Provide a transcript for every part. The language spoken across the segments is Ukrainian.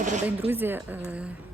Добрий день, друзі. Е,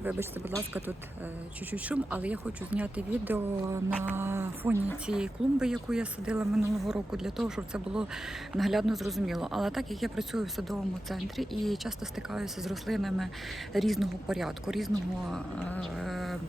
Вибачте, будь ласка, тут е, чуть-чуть шум, але я хочу зняти відео на фоні цієї клумби, яку я садила минулого року, для того, щоб це було наглядно зрозуміло. Але так як я працюю в садовому центрі і часто стикаюся з рослинами різного порядку, різного е,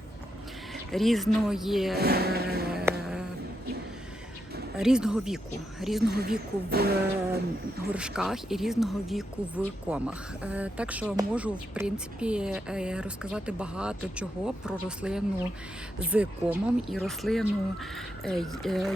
різної. Різного віку, різного віку в е, горшках і різного віку в комах. Е, Так що можу в принципі е, розказати багато чого про рослину з комом і рослину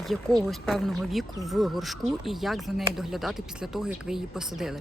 якогось певного віку в горшку і як за нею доглядати після того, як ви її посадили.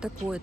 Так от,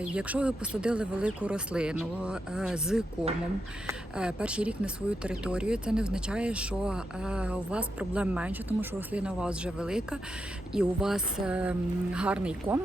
якщо ви посадили велику рослину з комом перший рік на свою територію, це не означає, що у вас проблем менше, тому що рослина у вас вже велика і у вас е, гарний ком.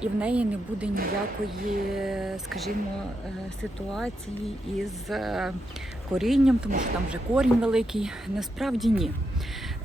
І в неї не буде ніякої, скажімо, е, ситуації із е, корінням, тому що там вже корінь великий. Насправді ні.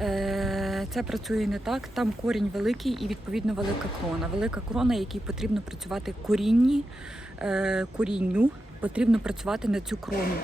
Е, Це працює не так. Там корінь великий і відповідно велика крона. Велика крона, якій потрібно працювати корінні, корінню, потрібно працювати на цю крону.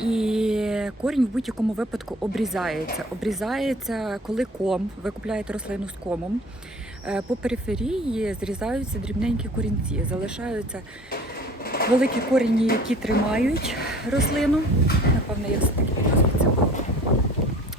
І корінь в будь-якому випадку обрізається. Обрізається, коли ком, ви купляєте рослину з комом. е, По периферії зрізаються дрібненькі корінці, залишаються великі корені, які тримають рослину. Напевно, я все-таки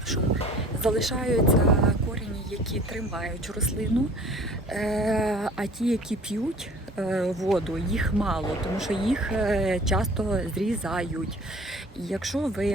шум. Залишаються корені, які тримають рослину, е, а ті, які п'ють воду, їх мало, тому що їх е, часто зрізають. І якщо ви,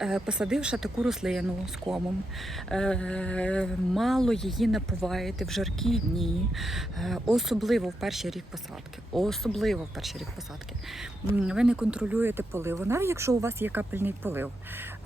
е, посадивши таку рослину з комом, е, мало її напуваєте в жаркі дні, е, особливо в перший рік посадки, особливо в перший рік посадки, ви не контролюєте поливу, навіть якщо у вас є капельний полив.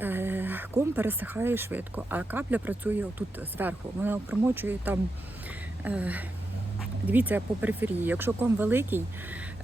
Е, Ком пересихає швидко, а капля працює тут зверху. Вона промочує там. Дивіться по периферії. Якщо ком великий,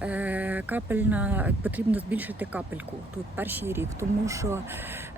е, капельна потрібно збільшити капельку тут перший рік, тому що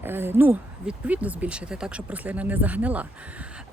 е, ну, відповідно збільшити так, щоб рослина не загнила.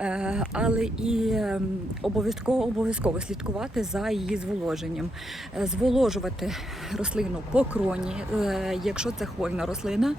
Е, Але і ем, обов'язково обов'язково слідкувати за її зволоженням, зволожувати рослину по кроні, якщо це хвойна рослина,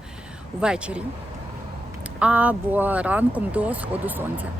ввечері або ранком до сходу сонця.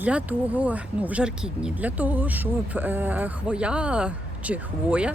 Для того, ну в жаркі дні, для того, щоб е, хвоя чи хвоя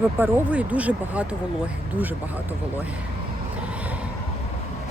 випаровує дуже багато вологи, дуже багато вологи.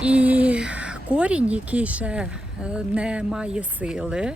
І корінь, який ще е, не має сили,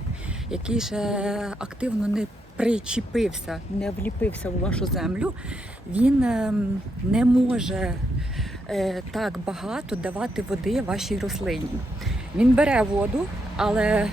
який ще активно не причепився, не вліпився у вашу землю, він ем, не може е, так багато давати води вашій рослині. Він бере воду, але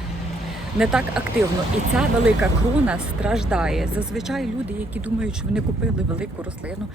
не так активно. І ця велика крона страждає. Зазвичай люди, які думають, що вони купили велику рослину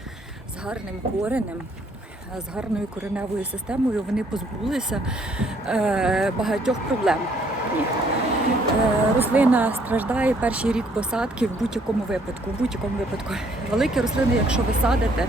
з гарним коренем, з гарною кореневою системою, вони позбулися е, багатьох проблем. Е, Рослина страждає перший рік посадки в будь-якому випадку. В будь-якому випадку. Великі рослини, якщо ви садите,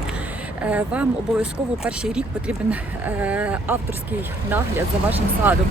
е, вам обов'язково перший рік потрібен е, авторський нагляд за вашим садом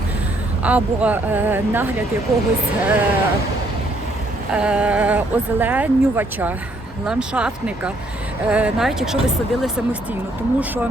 або е, нагляд якогось е, е, озеленювача, ландшафтника, навіть якщо ви садили самостійно, тому що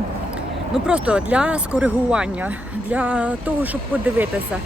ну просто для скоригування, для того, щоб подивитися,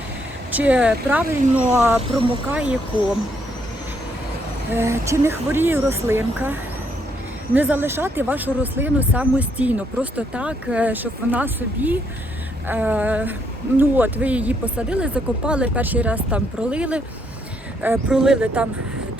чи правильно промокає ком, чи не хворіє рослинка. Не залишати вашу рослину самостійно, просто так, щоб вона собі, ну от, ви її посадили, закопали, перший раз там пролили, е, пролили там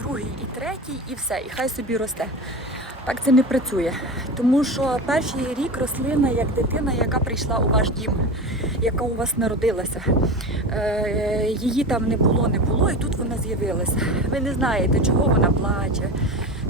другий і третій, і все, і хай собі росте. Так це не працює. Тому що перший рік рослина як дитина, яка прийшла у ваш дім, яка у вас народилася. Е, Її там не було, не було, і тут вона з'явилася. Ви не знаєте, чого вона плаче,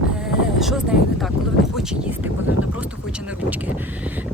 е, що з нею не так, коли вона хоче їсти, коли вона просто хоче на ручки.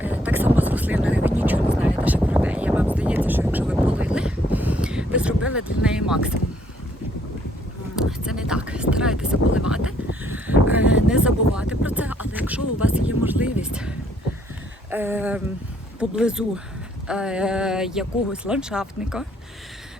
Е, Так само з рослиною, ви нічого не знаєте ще про неї. Вам здається, що якщо ви полили, ви зробили для неї максимум. Це не так. Старайтеся поливати, е, не забувати про це, але якщо у вас є можливість е, поблизу е, якогось ландшафтника,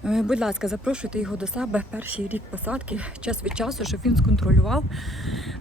Е, Будь ласка, запрошуйте його до себе перший рік посадки, час від часу, щоб він сконтролював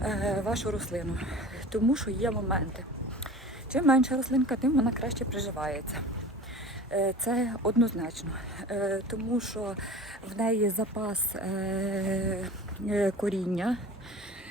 е, вашу рослину. Тому що є моменти. Чим менша рослинка, тим вона краще приживається. Е, Це однозначно, тому що в неї запас коріння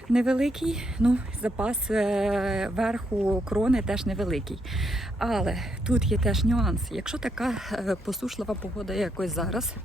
невеликий, ну, запас е, верху крони теж невеликий. Але тут є теж нюанс. Якщо така е, посушлива погода, як ось зараз,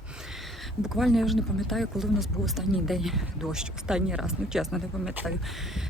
буквально я вже не пам'ятаю, коли в нас був останній день дощ, останній раз, ну чесно, не пам'ятаю.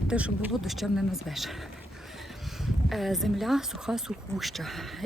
Те, що було, дощем не назвеш. Е, Земля суха сухуща.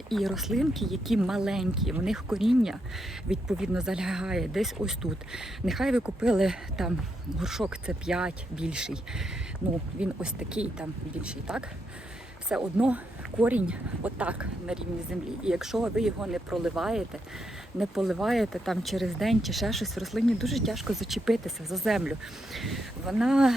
І рослинки, які маленькі, в них коріння відповідно залягає десь ось тут. Нехай ви купили там горшок, це 5 більший. Ну, він ось такий там більший, так? Все одно корінь отак на рівні землі. І якщо ви його не проливаєте, не поливаєте там через день чи ще щось, рослині дуже тяжко зачепитися за землю. Вона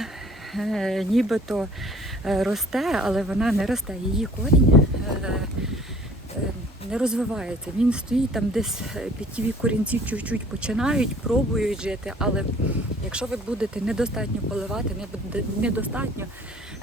нібито е, росте, але вона не росте. Її корінь е, е, не розвивається. Він стоїть там десь е, п'ятіві корінці чуть-чуть починають, пробують жити, але якщо ви будете недостатньо поливати, недостатньо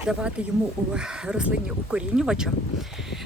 давати йому у рослині укорінювача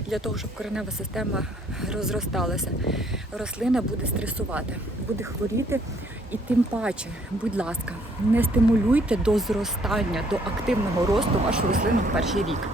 для того, щоб коренева система розросталася, рослина буде стресувати, буде хворіти. І тим паче, будь ласка, не стимулюйте до зростання, до активного росту вашу рослину в перший рік.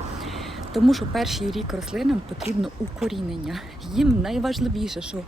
Тому що перший рік рослинам потрібно укорінення. Їм найважливіше, що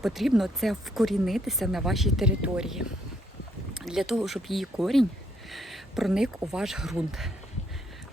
потрібно це вкорінитися на вашій території. Для того, щоб її корінь проник у ваш ґрунт,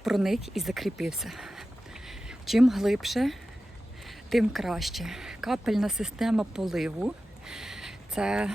проник і закріпився. Чим глибше, тим краще. Капельна система поливу це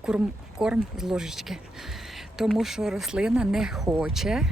корм, корм з ложечки. Тому що рослина не хоче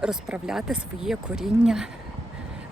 розправляти своє коріння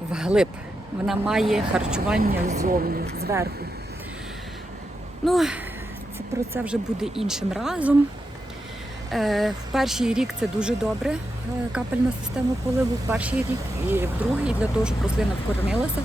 вглиб. Вона має харчування ззовні, зверху. Ну, це, про це вже буде іншим разом. Е, в перший рік це дуже добре, капельна система поливу. В перший рік і в другий для того, щоб рослина вкоренилася.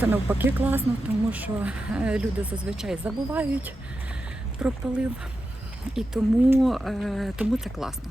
Це навпаки класно, тому що е, люди зазвичай забувають про полив. І тому, е, тому це класно.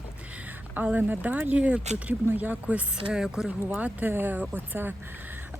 Але надалі потрібно якось е, коригувати оце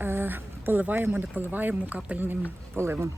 е, поливаємо, не поливаємо капельним поливом.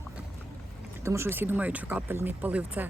Тому що всі думають, що капельний полив це е,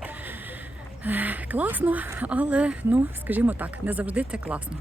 класно, але ну, скажімо так, не завжди це класно.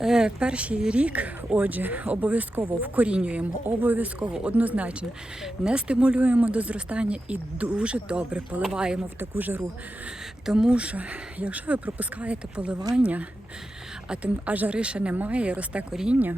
Е, Перший рік, отже, обов'язково вкорінюємо, обов'язково однозначно не стимулюємо до зростання і дуже добре поливаємо в таку жару. Тому що, якщо ви пропускаєте поливання, а тим а жари ще немає, росте коріння,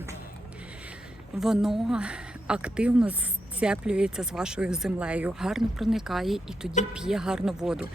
воно активно зцеплюється з вашою землею, гарно проникає і тоді п'є гарну воду.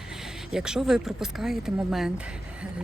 Якщо ви пропускаєте момент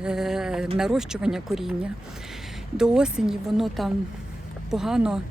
е, нарощування коріння, до осені воно там погано,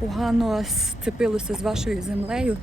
погано сцепилося з вашою землею,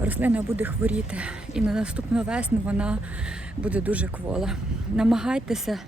рослина буде хворіти. І на наступну весну вона буде дуже квола. Намагайтеся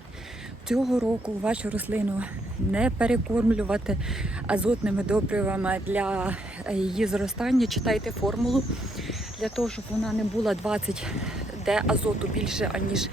цього року вашу рослину не перекормлювати азотними добривами для її зростання. Читайте формулу для того, щоб вона не була 20 де азоту більше, аніж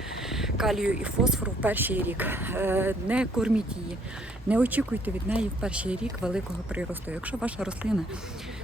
калію і фосфору в перший рік. Е, Не корміть її, не очікуйте від неї в перший рік великого приросту. Якщо ваша рослина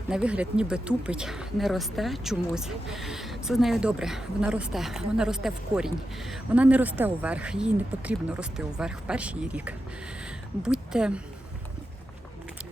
на вигляд ніби тупить, не росте чомусь, все з нею добре, вона росте, вона росте в корінь, вона не росте уверх, їй не потрібно рости уверх в перший рік. Будьте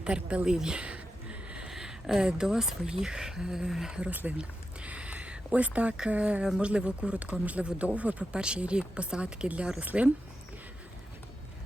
терпеливі е, до своїх е, рослин. Ось так, е, можливо, коротко, можливо, довго про перший рік посадки для рослин.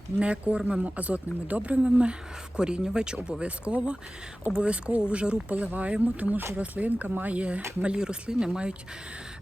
Не кормимо азотними добривами, вкорінювач обов'язково. Обов'язково в жару поливаємо, тому що рослинка має, малі рослини мають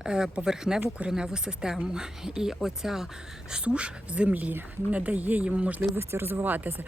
е, поверхневу кореневу систему. І оця суш в землі не дає їм можливості розвиватися.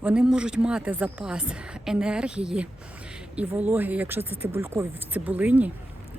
Вони можуть мати запас енергії і вологи, якщо це цибулькові в цибулині.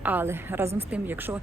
Але разом з тим, якщо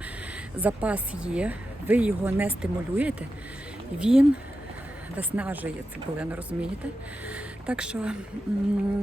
запас є, ви його не стимулюєте, він виснажує цибулину, розумієте? Так що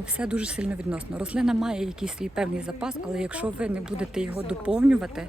все дуже сильно відносно. Рослина має якийсь свій певний запас, але якщо ви не будете його доповнювати,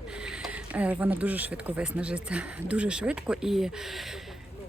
е, вона дуже швидко виснажиться. Дуже швидко і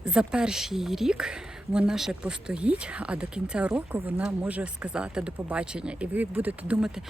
за перший рік вона ще постоїть, а до кінця року вона може сказати до побачення. І ви будете думати,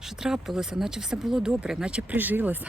що трапилося, наче все було добре, наче прижилося.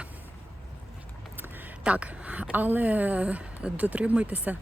Так, але дотримуйтеся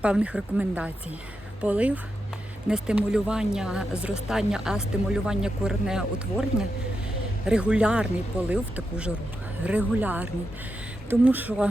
певних рекомендацій. Полив, не стимулювання зростання, а стимулювання кореневого утворення. Регулярний полив в таку жару. Регулярний. Тому що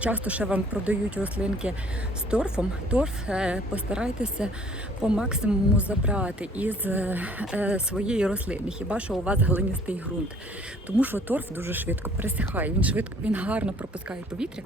часто ще вам продають рослинки з торфом. Торф е, постарайтеся по максимуму забрати із е, е, своєї рослини. Хіба що у вас глинистий ґрунт. Тому що торф дуже швидко присихає. Він швидко він гарно пропускає повітря,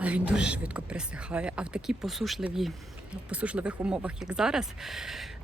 але він дуже швидко присихає. А в такій посушливій, в посушливих умовах, як зараз,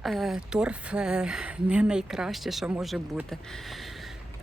е, торф е, не найкраще, що може бути.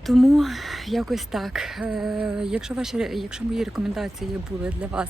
Тому якось так. Е, Якщо ваші, якщо мої рекомендації були для вас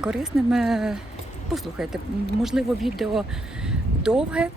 корисними, послухайте. Можливо, відео довге.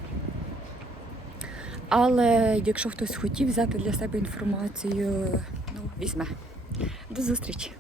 Але якщо хтось хотів взяти для себе інформацію, ну, візьме. До зустрічі!